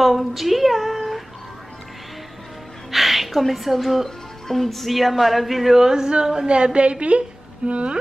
Bom dia! Ai, começando um dia maravilhoso, né, baby? Hum?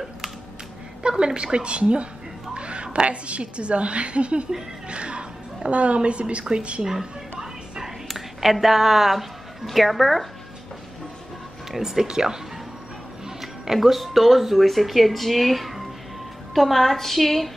Tá comendo biscoitinho? Parece Cheetos, ó. Ela ama esse biscoitinho. É da Gerber. Esse daqui, ó. É gostoso. Esse aqui é de tomate...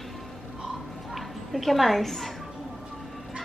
O que mais?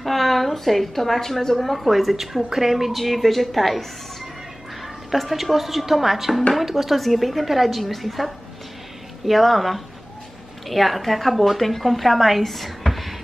Ah, não sei, tomate mais alguma coisa, tipo creme de vegetais. Tem bastante gosto de tomate, muito gostosinho, bem temperadinho assim, sabe? E ela ama. E até acabou, tem que comprar mais.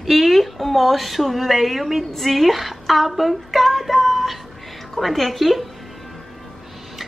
E o moço veio medir a bancada. Comentei aqui?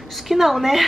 Acho que não, né?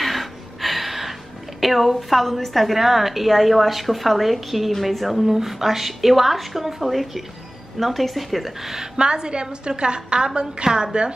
Eu falo no Instagram e aí eu acho que eu falei aqui, mas eu não acho, eu acho que eu não falei aqui não tenho certeza. Mas iremos trocar a bancada.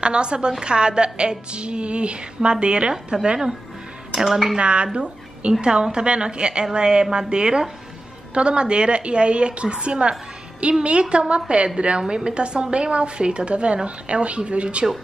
A nossa bancada é de madeira, tá vendo? É laminado. Então, tá vendo? Ela é madeira, toda madeira. E aí aqui em cima imita uma pedra. Uma imitação bem mal feita, tá vendo? É horrível, gente. Eu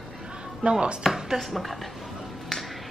não gosto dessa bancada.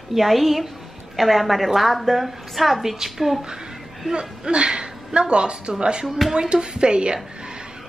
E aí, ela é amarelada, sabe? Tipo, não gosto. Acho muito feia.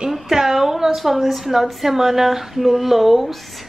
Então, nós fomos esse final de semana no Lowe's,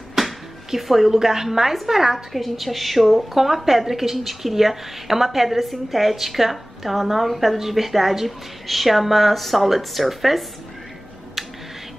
que foi o lugar mais barato que a gente achou, com a pedra que a gente queria. É uma pedra sintética, então ela não é uma pedra de verdade, chama Solid Surface.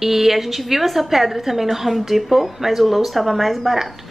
E a gente viu essa pedra também no Home Depot, mas o Lowe's estava mais barato.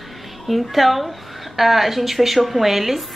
Então, a gente fechou com eles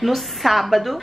no sábado.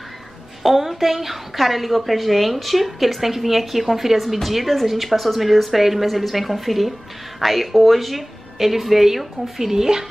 Ontem o cara ligou pra gente, que eles têm que vir aqui conferir as medidas. A gente passou as medidas pra ele, mas eles vêm conferir. Aí hoje ele veio conferir.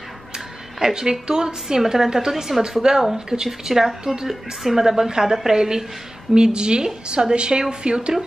Aí eu tirei tudo de cima, tá vendo? Tá tudo em cima do fogão, que eu tive que tirar tudo de cima da bancada pra ele medir. Só deixei o filtro.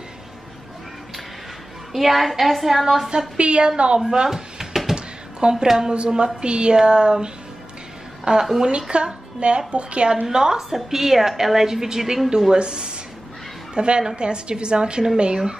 E a, essa é a nossa pia nova. Compramos uma pia uh, única, né? Porque a nossa pia, ela é dividida em duas. Tá vendo? Tem essa divisão aqui no meio.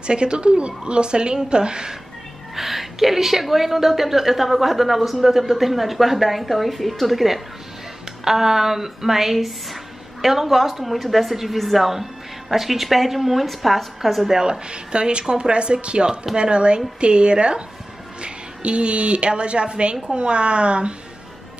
Isso aqui é tudo louça limpa. Que ele chegou e não deu tempo, de, eu tava guardando a louça, não deu tempo de eu terminar de guardar, então enfim, tudo aqui dentro. Uh, mas eu não gosto muito dessa divisão. Acho que a gente perde muito espaço por causa dela. Então a gente comprou essa aqui, ó. Tá vendo? Ela é inteira. E ela já vem com a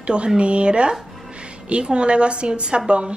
torneira e com um negocinho de sabão.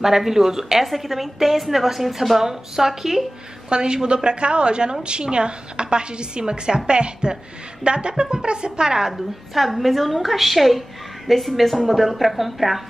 Maravilhoso. Essa aqui também tem esse negocinho de sabão, só que quando a gente mudou pra cá, ó, já não tinha a parte de cima que você aperta. Dá até pra comprar separado, sabe? Mas eu nunca achei desse mesmo modelo pra comprar.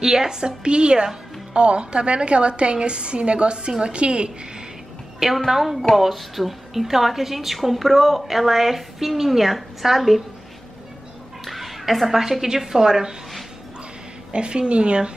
E essa pia, ó, tá vendo que ela tem esse negocinho aqui? Eu não gosto. Então a que a gente comprou, ela é fininha, sabe? Essa parte aqui de fora é fininha.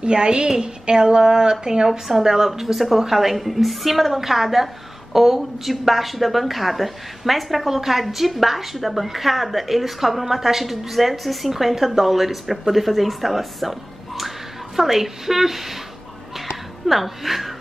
E aí ela tem a opção dela de você colocar ela em cima da bancada ou debaixo da bancada. Mas pra colocar debaixo da bancada, eles cobram uma taxa de 250 dólares pra poder fazer a instalação. Falei, hum, não.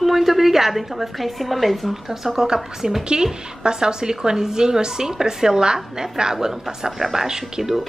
Muito obrigada, então vai ficar em cima mesmo. Então é só colocar por cima aqui, passar o siliconezinho assim pra selar, né? Pra água não passar pra baixo aqui do,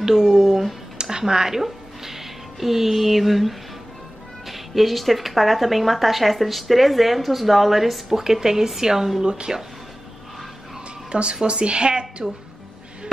do armário. E... E a gente teve que pagar também uma taxa extra de 300 dólares porque tem esse ângulo aqui, ó. Então se fosse reto,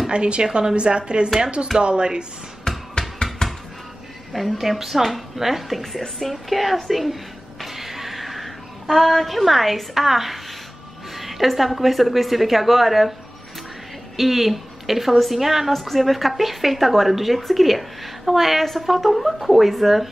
a gente ia economizar 300 dólares. Mas não tem opção, né? Tem que ser assim, porque é assim. Ah, que mais? Ah, eu estava conversando com o Steve aqui agora e ele falou assim, ah, nossa cozinha vai ficar perfeita agora, do jeito que você queria. Não é, só falta uma coisa,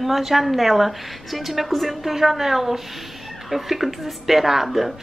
uma janela. Gente, minha cozinha não tem janela. Eu fico desesperada.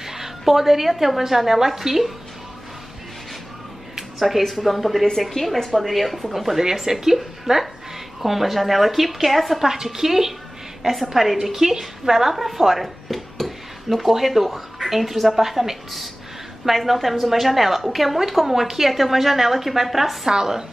Poderia ter uma janela aqui. Só que esse fogão não poderia ser aqui, mas poderia, o fogão poderia ser aqui, né? Com uma janela aqui, porque essa parte aqui essa parede aqui vai lá pra fora, no corredor, entre os apartamentos. Mas não temos uma janela. O que é muito comum aqui é ter uma janela que vai pra sala,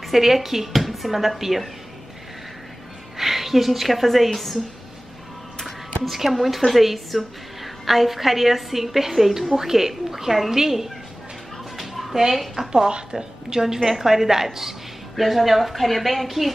que seria aqui, em cima da pia. E a gente quer fazer isso. A gente quer muito fazer isso. Aí ficaria assim, perfeito. Por quê? Porque ali tem a porta de onde vem a claridade. E a janela ficaria bem aqui.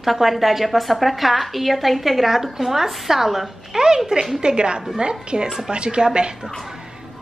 Então a claridade ia passar pra cá e ia estar tá integrado com a sala. É integrado, né? Porque essa parte aqui é aberta.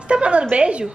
Tá mandando beijo?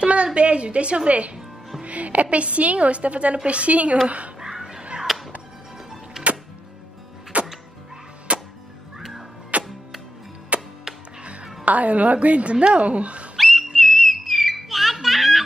Tá mandando beijo? Deixa eu ver. É peixinho? Você tá fazendo peixinho? Ai, eu não aguento não.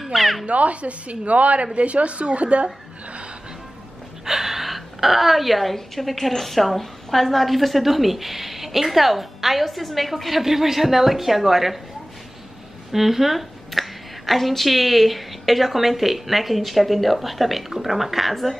Minha nossa senhora, me deixou surda. Ai, ai, deixa eu ver que horas são. Quase na hora de você dormir. Então, aí eu cismei que eu quero abrir uma janela aqui agora. Uhum. A gente, eu já comentei, né, que a gente quer vender o apartamento, comprar uma casa.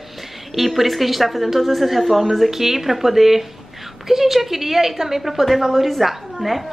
E por isso que a gente tá fazendo todas essas reformas aqui pra poder... Porque a gente já queria e também pra poder valorizar, né?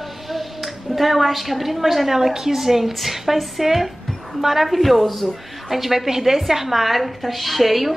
Então eu acho que abrindo uma janela aqui, gente, vai ser maravilhoso. A gente vai perder esse armário que tá cheio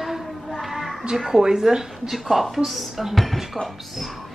de coisa, de copos. Armário de copos.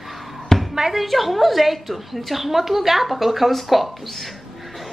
Mas a gente arruma um jeito. A gente arruma outro lugar pra colocar os copos.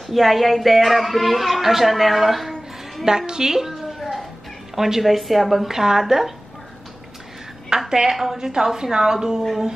E aí a ideia era abrir a janela daqui, onde vai ser a bancada, até onde tá o final do,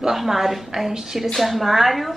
do armário. Aí a gente tira esse armário.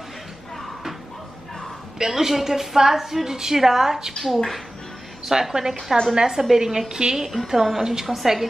Pelo jeito é fácil de tirar, tipo, só é conectado nessa beirinha aqui, então a gente consegue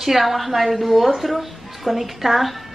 tirar um armário do outro, desconectar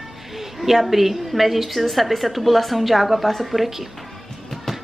e abrir. Mas a gente precisa saber se a tubulação de água passa por aqui.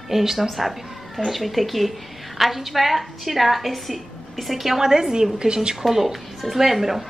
E a gente não sabe. Então a gente vai ter que... A gente vai tirar esse... Isso aqui é um adesivo que a gente colou. Vocês lembram?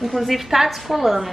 Inclusive tá descolando.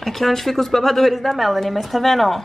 Aqui é onde ficam os babadores da Melanie, mas tá vendo, ó?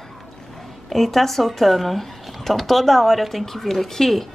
Ele tá soltando. Então toda hora eu tenho que vir aqui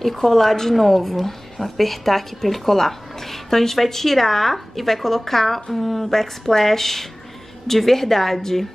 e colar de novo. Apertar aqui pra ele colar. Então a gente vai tirar e vai colocar um backsplash de verdade.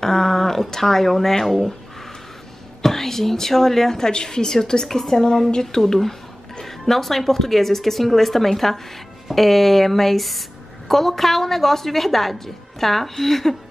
Ah, o tile, né? O Ai, gente, olha, tá difícil. Eu tô esquecendo o nome de tudo. Não só em português, eu esqueço em inglês também, tá? É, mas colocar o um negócio de verdade, tá?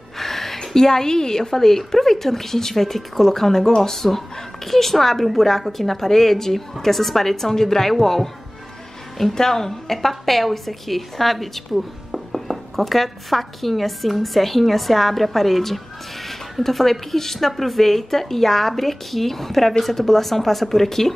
e aí eu falei, aproveitando que a gente vai ter que colocar um negócio, por que a gente não abre um buraco aqui na parede? Que essas paredes são de drywall. Então, é papel isso aqui, sabe? Tipo, qualquer faquinha assim, serrinha, você abre a parede. Então eu falei, por que a gente não aproveita e abre aqui pra ver se a tubulação passa por aqui?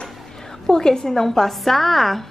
Porque se não passar,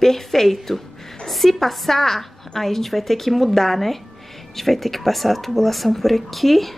perfeito. Se passar, aí a gente vai ter que mudar, né? A gente vai ter que passar a tubulação por aqui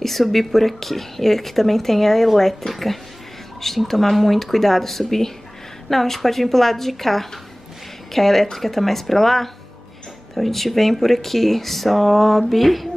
e subir por aqui. E aqui também tem a elétrica. A gente tem que tomar muito cuidado, subir. Não, a gente pode vir pro lado de cá, que a elétrica tá mais pra lá. Então a gente vem por aqui, sobe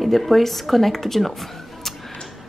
e depois conecta de novo.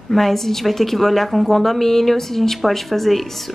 Mas a gente vai ter que olhar com o condomínio se a gente pode fazer isso.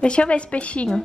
Deixa eu ver esse peixinho.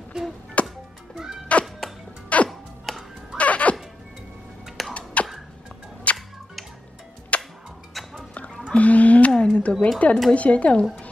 Hum, ai, não tô aguentando você não.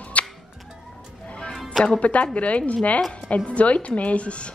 Essa roupa tá grande, né? É 18 meses.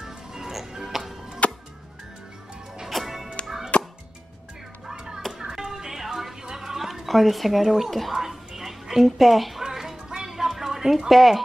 Olha essa garota. Em pé. Em pé.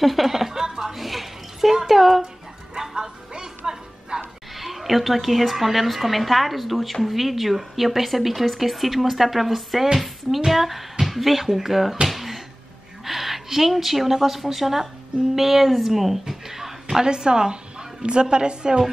Sentou. Eu tô aqui respondendo os comentários do último vídeo e eu percebi que eu esqueci de mostrar pra vocês minha verruga. Gente, o negócio funciona mesmo. Olha só, desapareceu.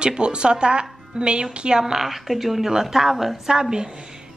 Tipo, só tá meio que a marca de onde ela tava, sabe?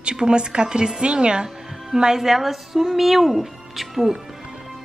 Tipo uma cicatrizinha, mas ela sumiu. Tipo,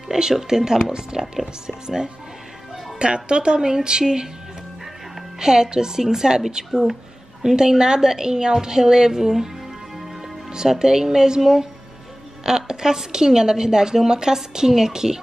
deixa eu tentar mostrar pra vocês, né? Tá totalmente reto assim, sabe? Tipo, não tem nada em alto relevo. Só tem mesmo a casquinha, na verdade. Deu uma casquinha aqui.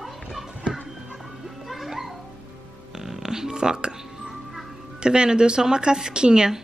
Foca. Tá vendo? Deu só uma casquinha.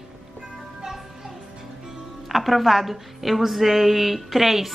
Aprovado. Eu usei três.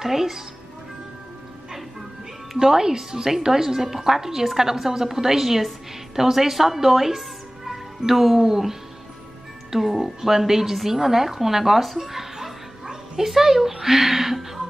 Três? Dois. Usei dois. Usei por quatro dias. Cada um você usa por dois dias. Então usei só dois. do, do band-aidzinho, né, com o negócio. E saiu.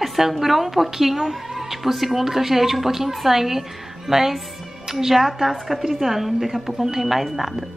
é, sangrou um pouquinho, tipo, o segundo que eu tirei tinha um pouquinho de sangue, mas já tá cicatrizando. Daqui a pouco não tem mais nada.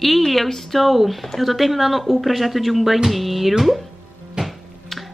E eu estou... Eu tô terminando o projeto de um banheiro.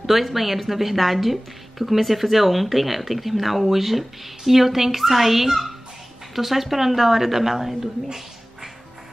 Dois banheiros, na verdade. Que eu comecei a fazer ontem. Eu tenho que terminar hoje. E eu tenho que sair... Tô só esperando da hora da Melanie dormir.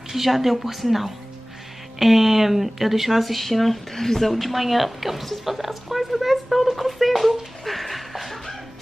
Que já deu, por sinal. É, eu deixo ela assistindo televisão de manhã, porque eu preciso fazer as coisas, né? Senão eu não consigo.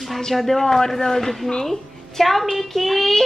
Mas já deu a hora dela dormir. Tchau, Mickey!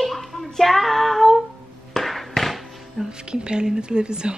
Tchau! Ela fica em pé ali na televisão.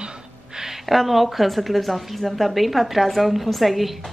Ela não alcança a televisão. A televisão tá bem pra trás, ela não consegue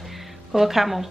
colocar a mão.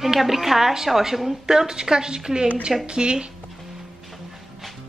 Tem que abrir caixa, ó. Chegou um tanto de caixa de cliente aqui.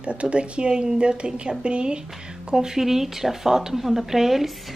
Tá tudo aqui ainda. Eu tenho que abrir, conferir, tirar foto, mandar pra eles.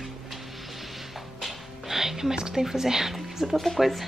Ai, o que mais que eu tenho que fazer? Tem que fazer tanta coisa.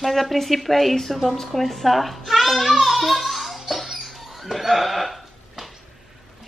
Mas a princípio é isso. Vamos começar com isso.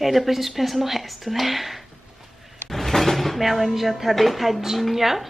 E aí depois a gente pensa no resto, né? Melanie já tá deitadinha.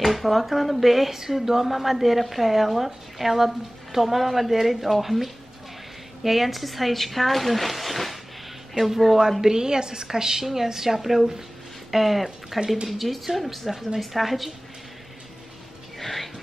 Eu coloco ela no berço, dou a mamadeira pra ela. Ela toma a mamadeira e dorme. E aí antes de sair de casa, eu vou abrir essas caixinhas já pra eu é, ficar livre disso, não precisar fazer mais tarde.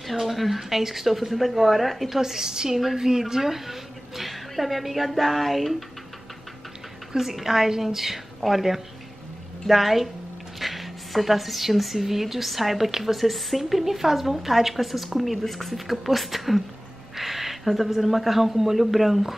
Então, é isso que estou fazendo agora. E tô assistindo o vídeo da minha amiga Dai. Cozinha. Ai, gente, olha. Dai, se você tá assistindo esse vídeo, saiba que você sempre me faz vontade com essas comidas que você fica postando. Ela tá fazendo macarrão com molho branco.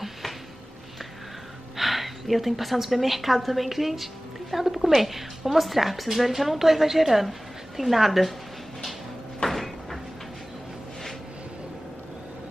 E eu tenho que passar no supermercado também, que, gente, não tem nada pra comer. Vou mostrar, pra vocês verem que eu não tô exagerando. Tem nada.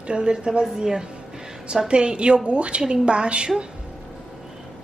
A geladeira tá vazia. Só tem iogurte ali embaixo.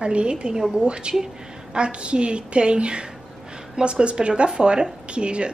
Ali tem iogurte. Aqui tem umas coisas pra jogar fora, que já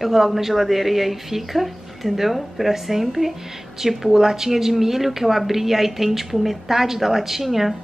eu coloco na geladeira e aí fica, entendeu? Pra sempre. Tipo, latinha de milho que eu abri, aí tem tipo metade da latinha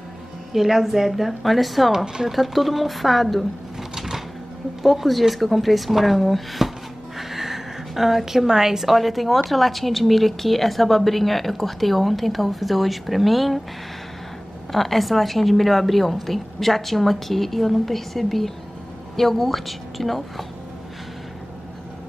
e ele azeda. Olha só, já tá tudo mofado. Tem poucos dias que eu comprei esse morango. Ah, que mais? Olha, tem outra latinha de milho aqui. Essa abobrinha eu cortei ontem, então vou fazer hoje pra mim. Ah, essa latinha de milho eu abri ontem. Já tinha uma aqui e eu não percebi. Iogurte, de novo.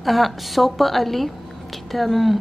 Ah, sopa ali, tá num,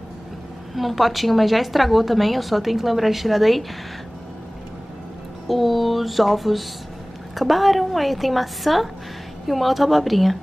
num potinho, mas já estragou também. Eu só tenho que lembrar de tirar daí. Os ovos acabaram. Aí tem maçã e uma outra abobrinha.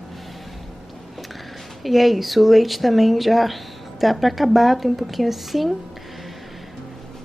E é isso, o leite também já tá pra acabar, tem um pouquinho assim.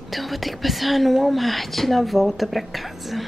Então eu vou ter que passar no Walmart na volta pra casa.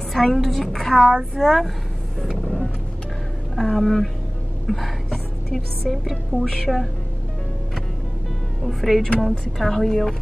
Saindo de casa... Um, Steve sempre puxa o freio de mão desse carro e eu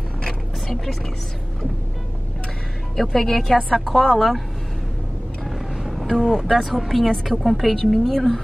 sempre esqueço. Eu peguei aqui a sacola do, das roupinhas que eu comprei de menino.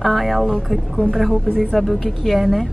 Ai, a louca que compra roupa sem saber o que que é, né?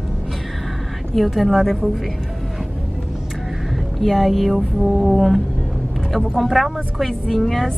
e eu tô indo lá devolver. E aí eu vou... Eu vou comprar umas coisinhas,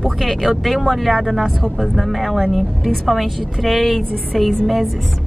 porque eu dei uma olhada nas roupas da Melanie, principalmente de 3 e 6 meses.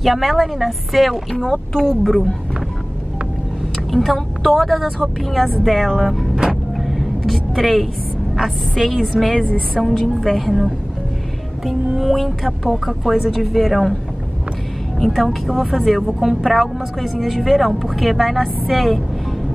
E a Melanie nasceu em outubro. Então todas as roupinhas dela de 3 a 6 meses são de inverno. Tem muita pouca coisa de verão. Então o que, que eu vou fazer? Eu vou comprar algumas coisinhas de verão, porque vai nascer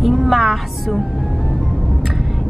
em março.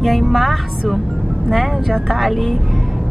E aí março, né, já tá ali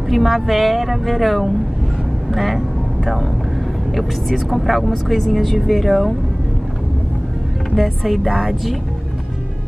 primavera, verão, né? Então eu preciso comprar algumas coisinhas de verão dessa idade.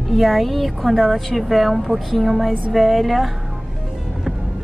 E aí, quando ela tiver um pouquinho mais velha,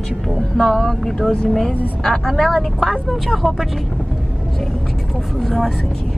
tipo 9, 12 meses, a, a Melanie quase não tinha roupa de... Gente, que confusão essa aqui.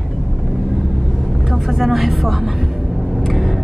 Estão fazendo uma reforma.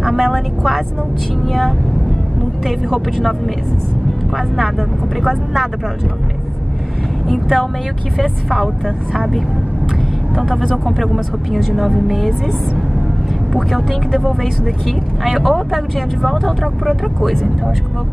A Melanie quase não tinha, não teve roupa de 9 meses. Quase nada, não comprei quase nada pra ela de 9 meses. Então meio que fez falta, sabe? Então talvez eu compre algumas roupinhas de 9 meses porque eu tenho que devolver isso daqui. Aí ou eu pego o dinheiro de volta ou eu troco por outra coisa. Então acho que eu vou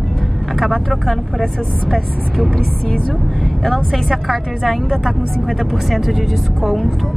acabar trocando por essas peças que eu preciso. Eu não sei se a Carter's ainda tá com 50% de desconto,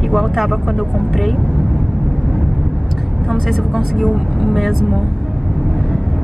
igual tava quando eu comprei. Então não sei se eu vou conseguir o mesmo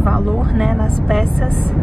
valor, né, nas peças.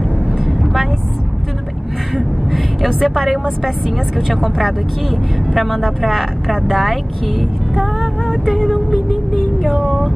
Mas tudo bem. Eu separei umas pecinhas que eu tinha comprado aqui pra mandar pra, pra Dai, que tá tendo um menininho.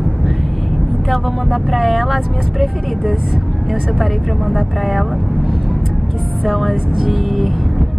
Então vou mandar pra ela as minhas preferidas. Eu separei pra mandar pra ela, que são as de...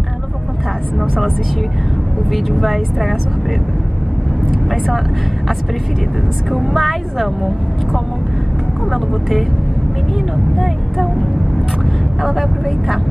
Ah, não vou contar, senão se ela assistir o vídeo vai estragar a surpresa. Mas são as preferidas, as que eu mais amo. Como, como eu não vou ter menino, né? Então ela vai aproveitar.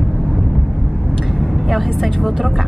E o restante eu vou trocar.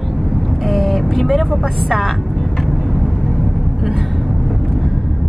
É, primeiro eu vou passar...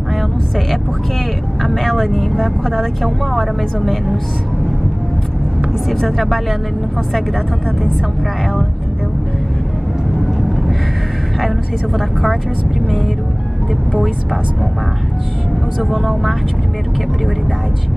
Ah, eu não sei. É porque a Melanie vai acordar daqui a uma hora mais ou menos. E se ele tá trabalhando, ele não consegue dar tanta atenção pra ela, entendeu? Aí eu não sei se eu vou na Carter's primeiro, depois passo no Walmart. Ou se eu vou no Walmart primeiro, que é prioridade.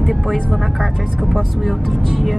E depois vou na Carter's, que eu posso ir outro dia.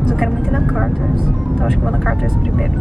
Mas eu quero muito ir na Carter's. Então acho que vou na Carter's primeiro.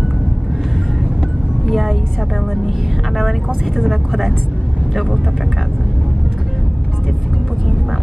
E aí, se a Melanie... A Melanie com certeza vai acordar antes de eu voltar pra casa. O Steve fica um pouquinho mal.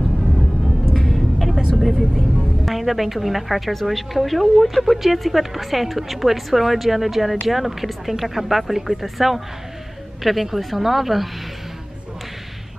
Ele vai sobreviver. Ainda bem que eu vim na Carter's hoje, porque hoje é o último dia de 50%. Tipo, eles foram adiando, adiando, adiando, porque eles têm que acabar com a liquidação pra vir a coleção nova.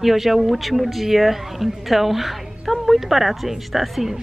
E hoje é o último dia, então tá muito barato, gente. Tá assim,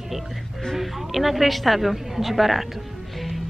inacreditável de barato.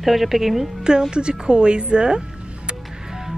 Então eu já peguei um tanto de coisa.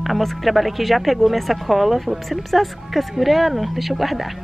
A moça que trabalha aqui já pegou minha sacola, falou pra você não precisar ficar segurando, deixa eu guardar.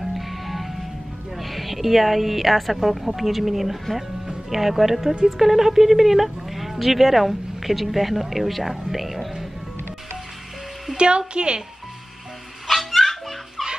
E aí, a sacola com roupinha de menino, né? E aí agora eu tô aqui escolhendo roupinha de menina de verão, porque de inverno eu já tenho. Deu o quê?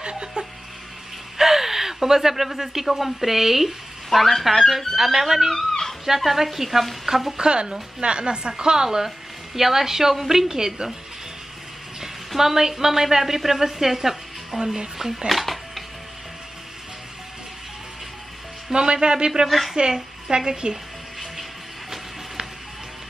Vou mostrar pra vocês o que, que eu comprei lá na Carter's. A Melanie já tava aqui cavucando na, na sacola e ela achou um brinquedo. Mamãe, mamãe vai abrir pra você. Olha, ficou em pé. Mamãe vai abrir pra você. Pega aqui.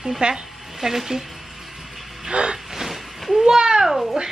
Em pé. Pega aqui. Uou!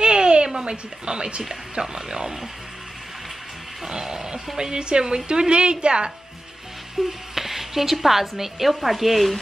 Ei, mamãe te dá, mamãe te dá. Toma, meu amor. Oh, mas isso é muito linda. Gente, pasmem. Eu paguei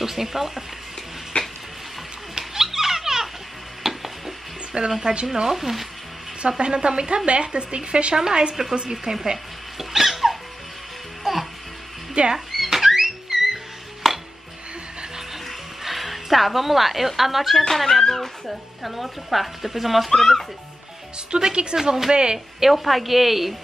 Estou sem palavras. Você vai levantar de novo? Sua perna tá muito aberta, você tem que fechar mais pra conseguir ficar em pé. É. Tá, vamos lá. Eu, a notinha tá na minha bolsa, tá no outro quarto, depois eu mostro pra vocês. Isso tudo aqui que vocês vão ver, eu paguei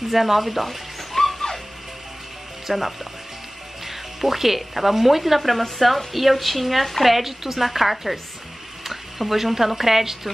19 dólares. 19 dólares. Porque tava muito na promoção e eu tinha créditos na Carter's. Eu vou juntando crédito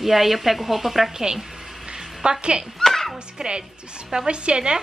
e aí eu pego roupa pra quem? Pra quem? Com os créditos. Pra você, né?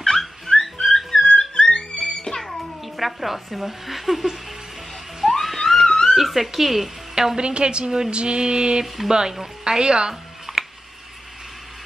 E pra próxima. Isso aqui é um brinquedinho de banho. Aí, ó.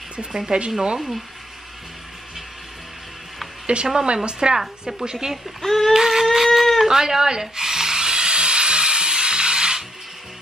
Você ficou em pé de novo. Deixa a mamãe mostrar. Você puxa aqui. Olha, olha.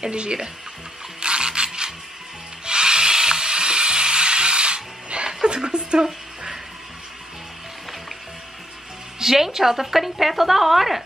Ele gira. Tu gostou? Gente, ela tá ficando em pé toda hora.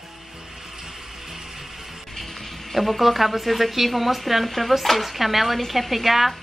Eu vou colocar vocês aqui e vou mostrando pra vocês, porque a Melanie quer pegar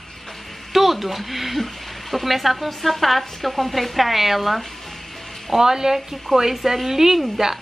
tudo. Vou começar com os sapatos que eu comprei pra ela. Olha que coisa linda!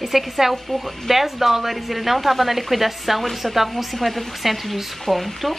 Esse aqui saiu por 10 dólares, ele não tava na liquidação, ele só tava com 50% de desconto.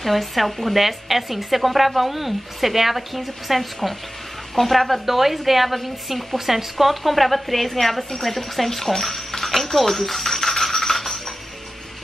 Então esse saiu por 10. É assim, você comprava um, você ganhava 15% de desconto. Comprava dois, ganhava 25% de desconto. Comprava três, ganhava 50% de desconto. Em todos.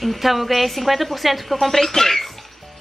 Então eu ganhei 50% porque eu comprei três.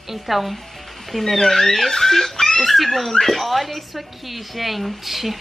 Então, o primeiro é esse. O segundo, olha isso aqui, gente.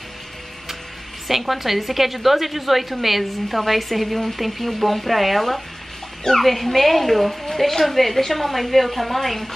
Sem condições. Esse aqui é de 12 a 18 meses, então vai servir um tempinho bom pra ela. O vermelho, deixa eu ver, deixa a mamãe ver o tamanho.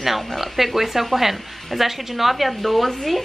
Não, ela pegou e saiu correndo. Mas acho que é de 9 a 12.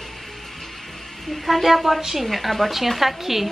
E cadê a botinha? A botinha tá aqui.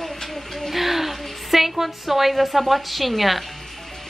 Sem condições essa botinha.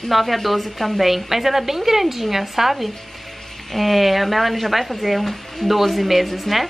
9 a 12 também. Mas ela é bem grandinha, sabe? É, a Melanie já vai fazer 12 meses, né?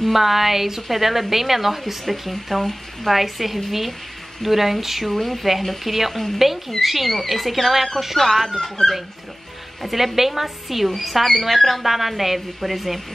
Mas o pé dela é bem menor que isso daqui, então vai servir durante o inverno. Eu queria um bem quentinho. Esse aqui não é acolchoado por dentro, mas ele é bem macio, sabe? Não é pra andar na neve, por exemplo.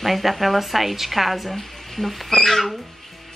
Mas dá pra ela sair de casa no frio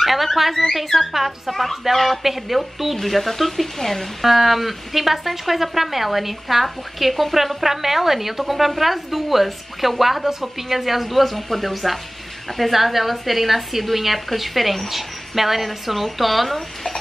ela quase não tem sapato, o sapato dela ela perdeu tudo, já tá tudo pequeno. Um, tem bastante coisa pra Melanie, tá? Porque comprando pra Melanie, eu tô comprando pras duas, porque eu guardo as roupinhas e as duas vão poder usar. Apesar delas terem nascido em épocas diferentes. Melanie nasceu no outono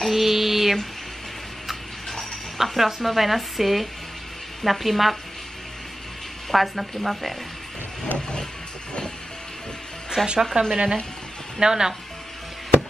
e a próxima vai nascer na prima... quase na primavera. Você achou a câmera, né? Não, não.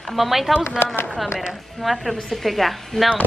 A mamãe tá usando a câmera. Não é pra você pegar. Não.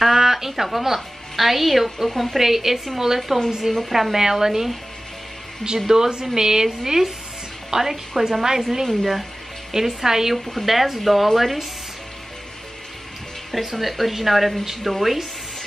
Ah, então, vamos lá. Aí eu, eu comprei esse moletomzinho pra Melanie de 12 meses. Olha que coisa mais linda. Ele saiu por 10 dólares. O preço original era 22.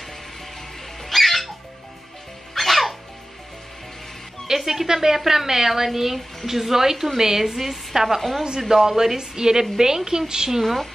Esse aqui também é pra Melanie, 18 meses, estava 11 dólares e ele é bem quentinho,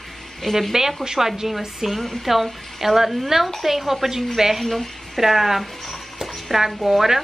ele é bem acolchoadinho assim, então ela não tem roupa de inverno pra, pra agora.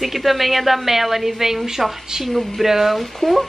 Esse aqui também é da Melanie, vem um shortinho branco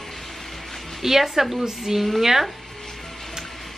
e essa blusinha.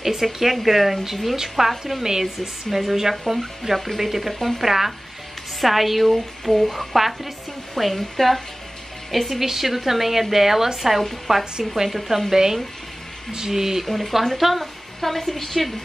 Esse aqui é grande, 24 meses, mas eu já, já aproveitei pra comprar saiu por R$4,50. Esse vestido também é dela, saiu por R$4,50 também, de unicórnio. Toma, toma esse vestido.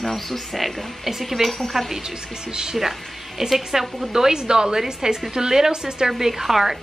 Não sossega. Esse aqui veio com cabide, esqueci de tirar. Esse aqui saiu por 2 dólares, tá escrito Little Sister Big Heart,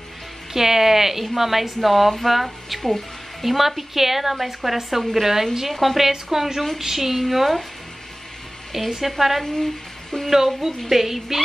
que é irmã mais nova, tipo, irmã pequena, mas coração grande. Comprei esse conjuntinho esse é para o novo Baby.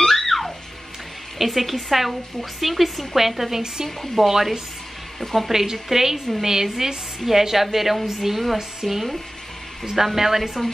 Esse aqui saiu por R$5,50, vem 5 bores. Eu comprei de 3 meses e é já verãozinho assim. Os da Melanie são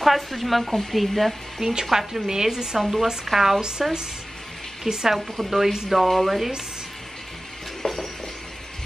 quase tudo de manga comprida. 24 meses, são duas calças. Que saiu por 2 dólares.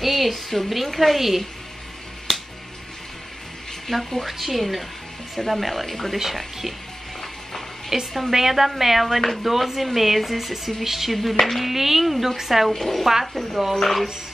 Isso, brinca aí. Na cortina. Esse é da Melanie, vou deixar aqui. Esse também é da Melanie, 12 meses. Esse vestido lindo que saiu por 4 dólares.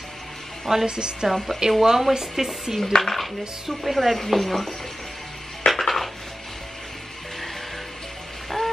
Olha essa estampa. Eu amo esse tecido. Ele é super levinho.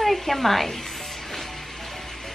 Ai, que mais?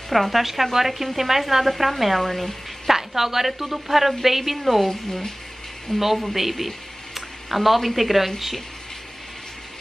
Pronto, acho que agora aqui não tem mais nada pra Melanie. Tá, então agora é tudo para o Baby novo. O novo Baby. A nova integrante.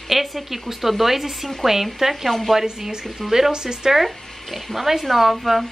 Esse aqui custou R$2,50, que é um bodyzinho escrito Little Sister, que é a irmã mais nova.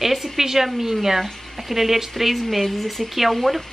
Esse pijaminha, aquele ali é de 3 meses. Esse aqui é o único,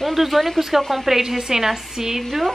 um dos únicos que eu comprei de recém-nascido.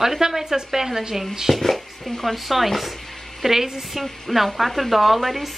Olha o tamanho dessas pernas, gente. Você tem condições? 3 e 5, não, 4 dólares.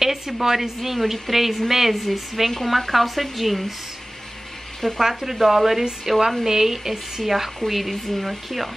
Esse bodyzinho de 3 meses vem com uma calça jeans. Foi 4 dólares. Eu amei esse arco-írisinho aqui, ó.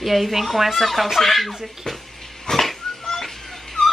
E aí vem com essa calça jeans aqui.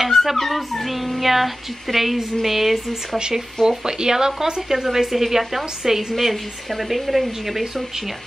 Essa blusinha de 3 meses que eu achei fofa. E ela com certeza vai servir até uns 6 meses, que ela é bem grandinha, bem soltinha.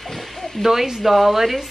2 dólares.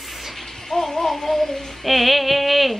É,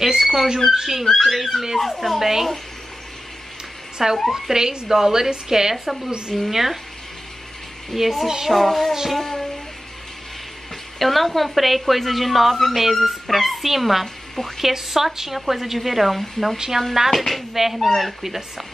Esse conjuntinho, 3 meses também. Saiu por 3 dólares, que é essa blusinha e esse short. Eu não comprei coisa de nove meses pra cima, porque só tinha coisa de verão. Não tinha nada de inverno na liquidação.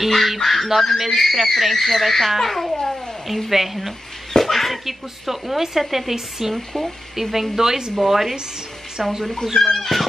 E nove meses pra frente já vai estar tá inverno. Esse aqui custou R$1,75 e vem dois bores, que são os únicos de manutenção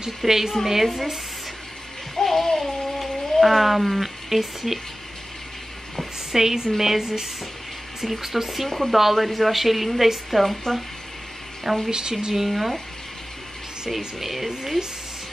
de três meses. Um, esse seis meses. Esse aqui custou 5 dólares. Eu achei linda a estampa. É um vestidinho. Seis meses.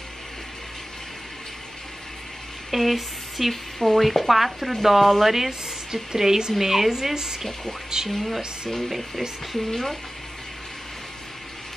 Esse foi 4 dólares de 3 meses, que é curtinho assim, bem fresquinho.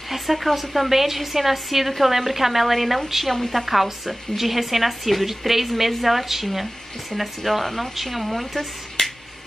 Essa calça também é de recém-nascido, que eu lembro que a Melanie não tinha muita calça de recém-nascido. De três meses ela tinha. Recém-nascido ela não tinha muitas.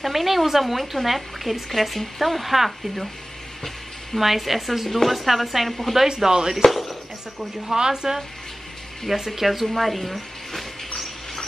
Também nem usa muito, né? Porque eles crescem tão rápido. Mas essas duas estavam saindo por 2 dólares. Essa cor de rosa e essa aqui azul marinho.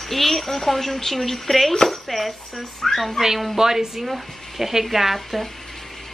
E um conjuntinho de três peças. Então vem um bodyzinho, que é regata.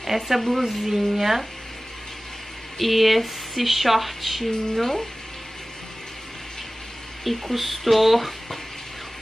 Essa blusinha e esse shortinho. E custou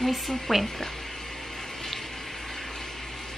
1,50.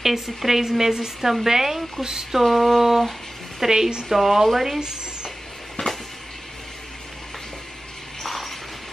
Esse três meses também custou 3 dólares.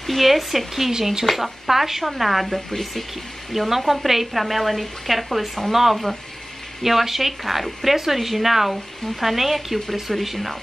E esse aqui, gente, eu sou apaixonada por esse aqui. E eu não comprei pra Melanie porque era coleção nova. E eu achei caro. O preço original, não tá nem aqui o preço original.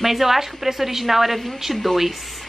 Mas eu acho que o preço original era 22.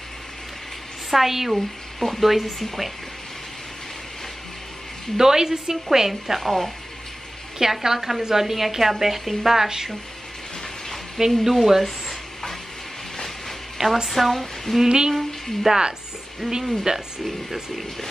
Saiu por 2,50. 2,50, ó. Que é aquela camisolinha que é aberta embaixo. Vem duas. Elas são lindas. Lindas, lindas, lindas.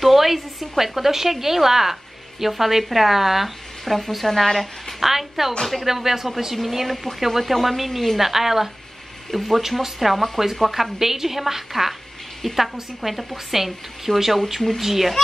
2,50. Quando eu cheguei lá e eu falei pra, pra funcionária, ah, então, vou ter que devolver as roupas de menino porque eu vou ter uma menina. Aí ela, eu vou te mostrar uma coisa que eu acabei de remarcar. E tá com 50%, que hoje é o último dia.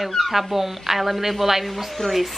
Eu, tá bom. Aí ela me levou lá e me mostrou esse.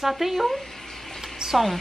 Só tem um. Só um.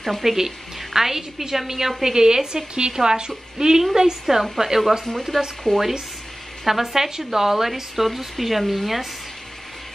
Então peguei. Aí de pijaminha eu peguei esse aqui, que eu acho linda a estampa. Eu gosto muito das cores. Tava 7 dólares, todos os pijaminhas.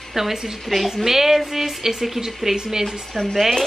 Então esse de três meses, esse aqui de três meses também.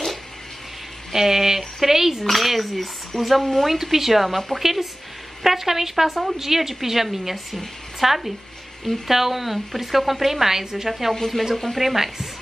É, três meses usa muito pijama, porque eles praticamente passam o dia de pijaminha, assim, sabe? Então, por isso que eu comprei mais. Eu já tenho alguns meses eu comprei mais.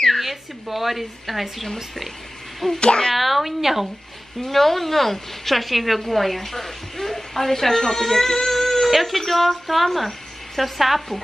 Tem esse Boris... Ah, esse eu já mostrei. Não, não. Não, não. Só sem vergonha. Olha, deixa eu achar roupa aqui. Eu te dou, toma. Seu sapo.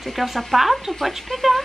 Você quer o sapato? Pode pegar.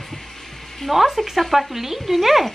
Nossa, que sapato lindo, né?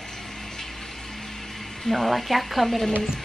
Não, ela quer a câmera mesmo.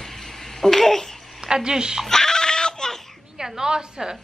Adeus. Minha nossa.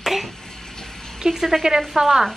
O que, que você tá querendo falar?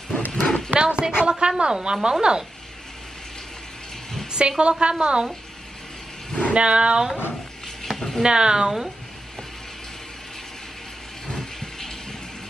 Não, sem colocar a mão. A mão não. Sem colocar a mão. Não. Não.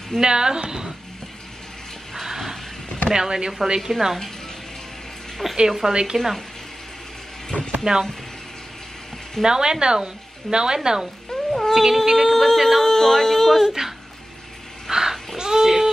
Não. Melanie, eu falei que não. Eu falei que não. Não. Não é não. Não é não. Significa que você não pode encostar. Você.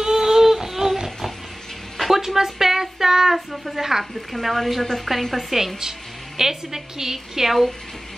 Últimas peças. Vou fazer rápido, porque a Melanie já tá ficando impaciente. Esse daqui, que é o...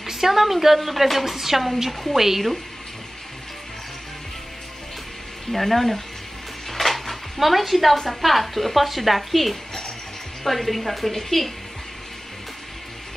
Se eu não me engano, no Brasil vocês chamam de coeiro. Não, não, não. Mamãe te dá o sapato? Eu posso te dar aqui? Pode brincar com ele aqui?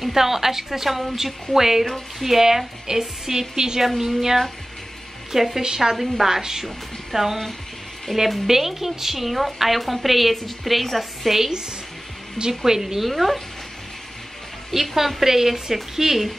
Então, acho que vocês chamam de coeiro, que é esse pijaminha que é fechado embaixo. Então, ele é bem quentinho. Aí eu comprei esse de 3 a 6 de coelhinho. E comprei esse aqui.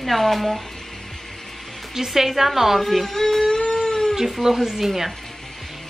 Não, amor de 6 a 9 de florzinha.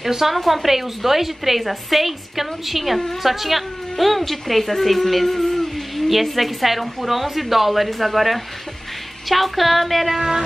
Eu só não comprei os dois de 3 a 6 porque não tinha. Só tinha um de 3 a 6 meses. E esses aqui saíram por 11 dólares. Agora, tchau, câmera!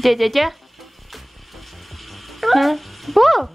Tchê, tchê, tchê. Hum. Uh.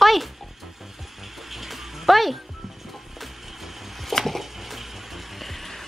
Oi! Oi!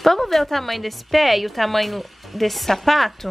Vamos ver o tamanho desse pé e o tamanho desse sapato?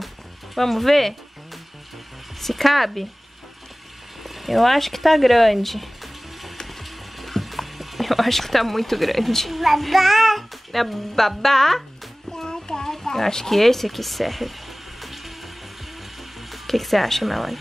Vamos ver? Se cabe? Eu acho que tá grande. Eu acho que tá muito grande. Babá. É babá? Eu acho que esse aqui serve. O que, que você acha, Melanie?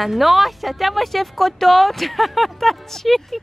Minha nossa, até você ficou tonta. Tadinho.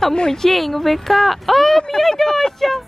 Amorzinho, vem cá. Oh, minha nossa.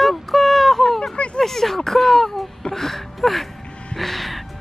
Socorro. Socorro.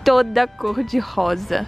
Toda cor de rosa.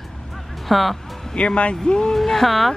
Hã? Irmãzinha. Hã?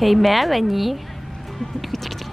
Hey, Melanie.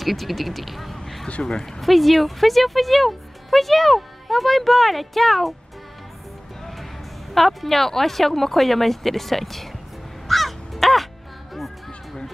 Deixa eu ver. Fugiu, fugiu, fugiu, fugiu. Eu vou embora, tchau. Oh, não, eu achei alguma coisa mais interessante. Ah! Hum.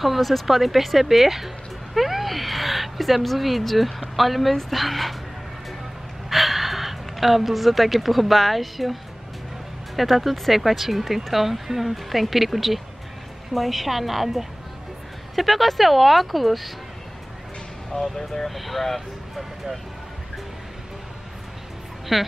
Como vocês podem perceber, fizemos o vídeo. Olha o meu estado. A blusa tá aqui por baixo. Já tá tudo seco a tinta, então não tem perigo de manchar nada. Você pegou seu óculos? Oh, they're there in the grass. Hum.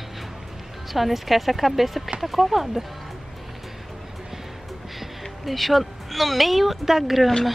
Só não esquece a cabeça porque tá colada. Deixou no meio da grama.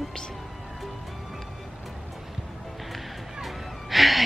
Ups.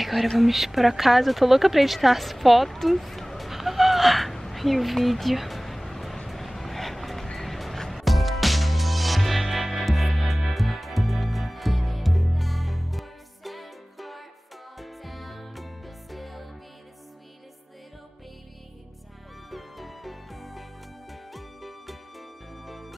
Agora vamos para casa. Eu tô louca pra editar as fotos e o vídeo.